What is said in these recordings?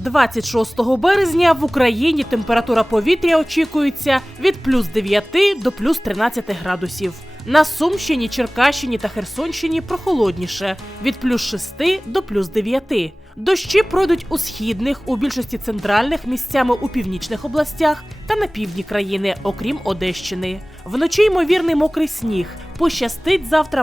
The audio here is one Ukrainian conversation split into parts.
26 березня в Україні температура повітря очікується від плюс 9 до плюс 13 градусів. На Сумщині, Черкащині та Херсонщині прохолодніше від плюс 6 до плюс 9. Дощі пройдуть у східних, у більшості центральних, місцями у північних областях та на півдні країни, окрім Одещини. Вночі ймовірний мокрий сніг. Пощастить завтра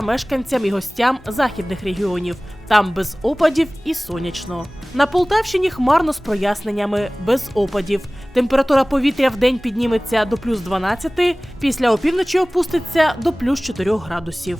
мешканцям і гостям західних регіонів. Там без опадів і сонячно. На Полтавщині хмарно з проясненнями, без опадів. Температура повітря в день підніметься до плюс 12, після опівночі опуститься до плюс 4 градусів.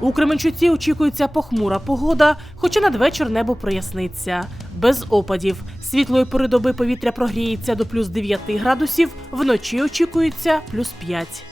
У Кременчуці очікується похмура погода, хоча надвечір небо проясниться. Без опадів. Світлої пори доби повітря прогріється до плюс 9 градусів, вночі очікується плюс 5.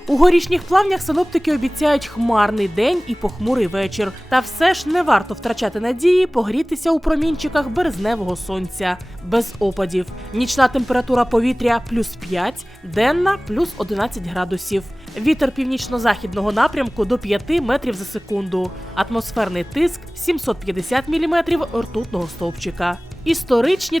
У горішніх плавнях синоптики обіцяють хмарний день і похмурий вечір. Та все ж не варто втрачати надії погрітися у промінчиках березневого сонця без опадів. Нічна температура повітря плюс 5, денна плюс 11 градусів. Вітер північно-західного напрямку до 5 метрів за секунду. Атмосферний тиск 750 міліметрів ртутного стовпчика. Історичні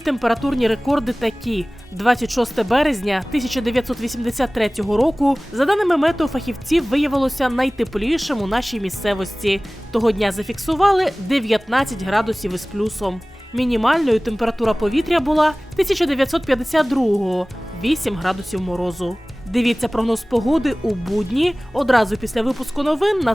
температурні рекорди такі: 26 березня 1983 року, за даними метеофахівців, виявилося найтеплішим у нашій місцевості. Того дня зафіксували 19 градусів із плюсом. Мінімальною температура повітря була 1952-го – 8 градусів морозу. Дивіться прогноз погоди у будні одразу після випуску новин на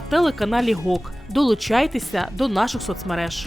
телеканалі ГОК. Долучайтеся до наших соцмереж.